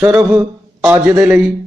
ਸਿਰਫ ਅੱਜ ਦੇ ਲਈ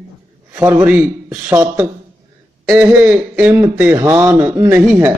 ਫਰਵਰੀ 7 ਇਹ ਇਮਤਿਹਾਨ ਨਹੀਂ ਹੈ।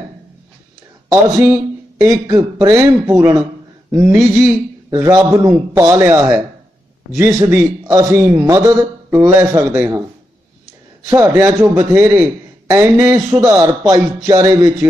ਅਸੀਂ ਇੱਕ ਪ੍ਰੇਮ ਪੂਰਨ ਨਿੱਜੀ ਰੱਬ ਨੂੰ ਪਾ ਲਿਆ ਹੈ, ਜਿਸ ਦੀ ਅਸੀਂ ਮਦਦ ਲੈ ਸਕਦੇ ਹਾਂ। ਸਾਡਿਆਂ ਚੋਂ ਬਥੇਰੇ ਐਨੇ ਸੁਧਾਰ ਭਾਈਚਾਰੇ ਵਿੱਚ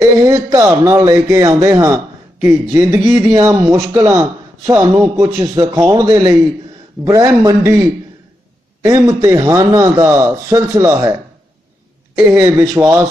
ਇਹ ਧਾਰਨਾ ਲੈ ਕੇ ਆਉਂਦੇ ਹਾਂ ਕਿ ਜ਼ਿੰਦਗੀ ਦੀਆਂ ਮੁਸ਼ਕਲਾਂ ਸਾਨੂੰ ਕੁਝ ਸਿਖਾਉਣ ਦੇ ਲਈ ਬ੍ਰਹਿਮੰਡੀ ਇਮਤਿਹਾਨਾਂ ਦਾ ਸਿਲਸਿਲਾ ਹੈ। ਇਹ ਵਿਸ਼ਵਾਸ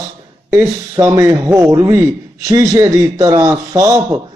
ਇਸ ਸਮੇਂ ਹੋਰ ਵੀ ਸ਼ੀਸ਼ੇ ਦੀ ਤਰ੍ਹਾਂ ਸਾਫ਼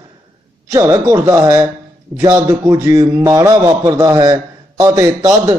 ਝਲਕ ਉੱਠਦਾ ਹੈ, ਜਦ ਕੁਝ ਮਾੜਾ ਵਾਪਰਦਾ ਹੈ ਅਤੇ ਤਦ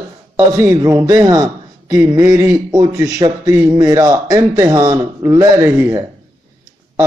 ਅਸੀਂ ਰੋਂਦੇ ਹਾਂ ਕਿ ਮੇਰੀ ਉੱਚ ਸ਼ਕਤੀ ਮੇਰਾ ਇਮਤਿਹਾਨ ਲੈ ਰਹੀ ਹੈ।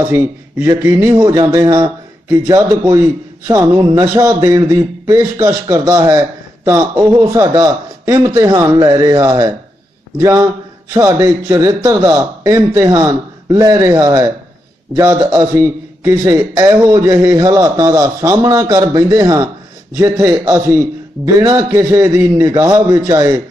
ਅਸੀਂ ਯਕੀਨੀ ਹੋ ਜਾਂਦੇ ਹਾਂ ਕਿ ਜਦ ਕੋਈ ਸਾਨੂੰ ਨਸ਼ਾ ਦੇਣ ਦੀ ਪੇਸ਼ਕਸ਼ ਕਰਦਾ ਹੈ ਤਾਂ ਉਹ ਸਾਡਾ ਇਮਤਿਹਾਨ ਲੈ ਰਿਹਾ ਹੈ, ਜਾਂ ਸਾਡੇ ਚਰਿੱਤਰ ਦਾ ਇਮਤਿਹਾਨ ਲੈ ਰਿਹਾ ਹੈ। ਜਦ ਅਸੀਂ ਕਿਸੇ ਇਹੋ ਜਿਹੇ ਹਾਲਾਤਾਂ ਦਾ ਸਾਹਮਣਾ ਕਰ ਬੈਂਦੇ ਹਾਂ, ਜਿੱਥੇ ਅਸੀਂ ਬਿਨਾਂ ਕਿਸੇ ਦੀ ਨਿਗਾਹ ਵਿੱਚ ਆਏ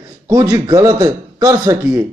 ਕੁਝ ਗਲਤ ਕਰ ਸਕੀਏ,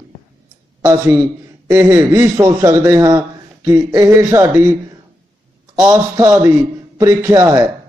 ਅਸੀਂ ਇਹ ਵੀ ਸੋਚ ਸਕਦੇ ਹਾਂ ਕਿ ਇਹ ਸਾਡੀ ਆਸਥਾ ਦੀ ਪ੍ਰੀਖਿਆ ਹੈ।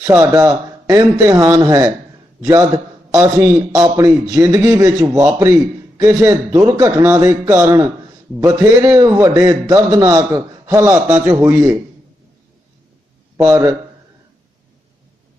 ਸਾਡਾ ਇਮਤਿਹਾਨ ਹੈ ਜਦ ਅਸੀਂ ਆਪਣੀ ਜ਼ਿੰਦਗੀ ਵਿੱਚ ਵਾਪਰੀ ਕਿਸੇ ਦੁਰਘਟਨਾ ਦੇ ਕਾਰਨ ਬਥੇਰੇ ਵੱਡੇ ਦਰਦਨਾਕ ਹਾਲਾਤਾਂ 'ਚ ਹੋਈਏ। ਪਰ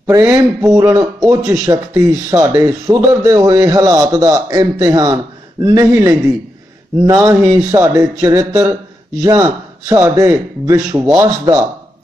ਪ੍ਰੇਮ ਪੂਰਨ ਉੱਚ ਸ਼ਕਤੀ ਸਾਡੇ ਸੁਧਰਦੇ ਹੋਏ ਹਾਲਾਤ ਦਾ ਇਮਤਿਹਾਨ ਨਹੀਂ ਲੈਂਦੀ। ਨਾ ਹੀ ਸਾਡੇ ਚਰਿੱਤਰ ਜਾਂ ਸਾਡੇ ਵਿਸ਼ਵਾਸ ਦਾ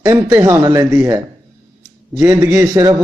ਇਮਤਿਹਾਨ ਲੈਂਦੀ ਹੈ। ਜ਼ਿੰਦਗੀ ਸਿਰਫ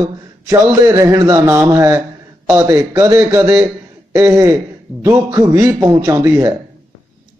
ਚੱਲਦੇ ਰਹਿਣ ਦਾ ਨਾਮ ਹੈ ਅਤੇ ਕਦੇ-ਕਦੇ ਇਹ ਦੁੱਖ ਵੀ ਪਹੁੰਚਾਉਂਦੀ ਹੈ।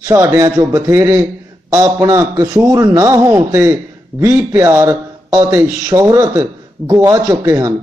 ਸਾਡਿਆਂ ਚੋਂ ਬਥੇਰੇ ਆਪਣਾ ਕਸੂਰ ਨਾ ਹੋਣ ਤੇ ਵੀ ਪਿਆਰ ਅਤੇ ਸ਼ੋਹਰਤ ਗਵਾ ਚੁੱਕੇ ਹਨ।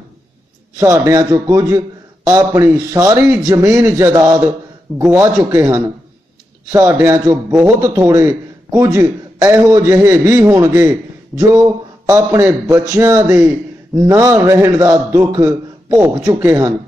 ਸਾਡਿਆਂ ਚੋਂ ਕੁਝ ਆਪਣੀ ਸਾਰੀ ਜ਼ਮੀਨ ਜਾਇਦਾਦ ਗਵਾ ਚੁੱਕੇ ਹਨ। ਸਾਡਿਆਂ ਚੋਂ ਬਹੁਤ ਥੋੜੇ ਕੁਝ ਇਹੋ ਜਿਹੇ ਵੀ ਹੋਣਗੇ ਜੋ ਆਪਣੇ ਬੱਚਿਆਂ ਦੇ ਨਾ ਰਹਿਣ ਦਾ ਦੁੱਖ ਭੋਗ ਚੁੱਕੇ ਹਨ।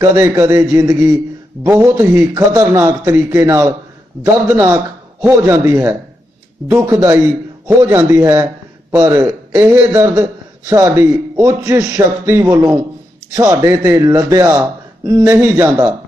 ਕਦੇ-ਕਦੇ ਜ਼ਿੰਦਗੀ ਬਹੁਤ ਹੀ ਖਤਰਨਾਕ ਤਰੀਕੇ ਨਾਲ ਦਰਦਨਾਕ ਹੋ ਜਾਂਦੀ ਹੈ, ਦੁਖਦਾਈ ਹੋ ਜਾਂਦੀ ਹੈ, ਪਰ ਇਹ ਦਰਦ ਸਾਡੀ ਉੱਚ ਸ਼ਕਤੀ ਵੱਲੋਂ ਸਾਡੇ ਤੇ ਲੱਦਿਆ ਨਹੀਂ ਜਾਂਦਾ,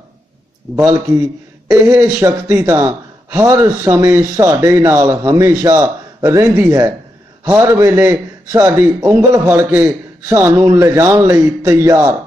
ਬਲਕਿ ਇਹ ਸ਼ਕਤੀ ਤਾਂ ਹਰ ਸਮੇਂ ਸਾਡੇ ਨਾਲ ਹਮੇਸ਼ਾ ਰਹਿੰਦੀ ਹੈ। ਹਰ ਵੇਲੇ ਸਾਡੀ ਉਂਗਲ ਫੜ ਕੇ ਸਾਨੂੰ ਲਿਜਾਣ ਲਈ ਤਿਆਰ।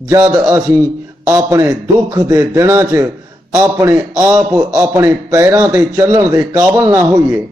ਜਦ ਅਸੀਂ ਆਪਣੇ ਦੁੱਖ ਦੇ ਦਿਨਾਂ 'ਚ ਆਪਣੇ ਆਪ ਆਪਣੇ ਪੈਰਾਂ ਤੇ ਚੱਲਣ ਦੇ ਕਾਬਲ ਨਾ ਹੋਈਏ,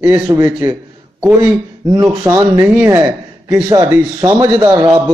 ਇਸ ਵਿੱਚ ਕੋਈ ਨੁਕਸਾਨ ਨਹੀਂ ਹੈ ਕਿ ਸਾਡੀ ਸਮਝ ਦਾ ਰੱਬ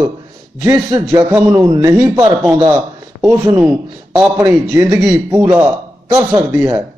ਜਿਸ ਜ਼ਖਮ ਨੂੰ ਨਹੀਂ ਭਰ ਪਾਉਂਦਾ, ਉਸ ਨੂੰ ਆਪਣੀ ਜ਼ਿੰਦਗੀ ਪੂਰਾ ਕਰ ਸਕਦੀ ਹੈ।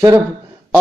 ਸਿਰਫ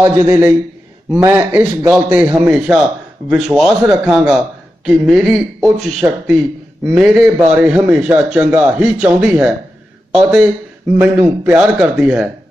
ਅੱਜ ਦੇ ਲਈ ਮੈਂ ਇਸ ਗੱਲ ਤੇ ਹਮੇਸ਼ਾ ਵਿਸ਼ਵਾਸ ਰੱਖਾਂਗਾ ਕਿ ਮੇਰੀ ਉੱਚ ਸ਼ਕਤੀ ਮੇਰੇ ਬਾਰੇ ਹਮੇਸ਼ਾ ਚੰਗਾ ਹੀ ਚਾਹੁੰਦੀ ਹੈ ਅਤੇ ਮੈਨੂੰ ਪਿਆਰ ਕਰਦੀ ਹੈ।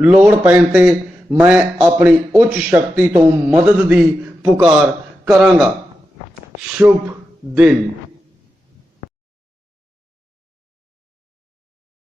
ਲੋੜ ਪੈਣ ਤੇ ਮੈਂ ਆਪਣੀ ਉੱਚ ਸ਼ਕਤੀ ਤੋਂ ਮਦਦ ਦੀ ਪੁਕਾਰ ਕਰਾਂਗਾ। ਸ਼ੁਭ ਦਿਨ।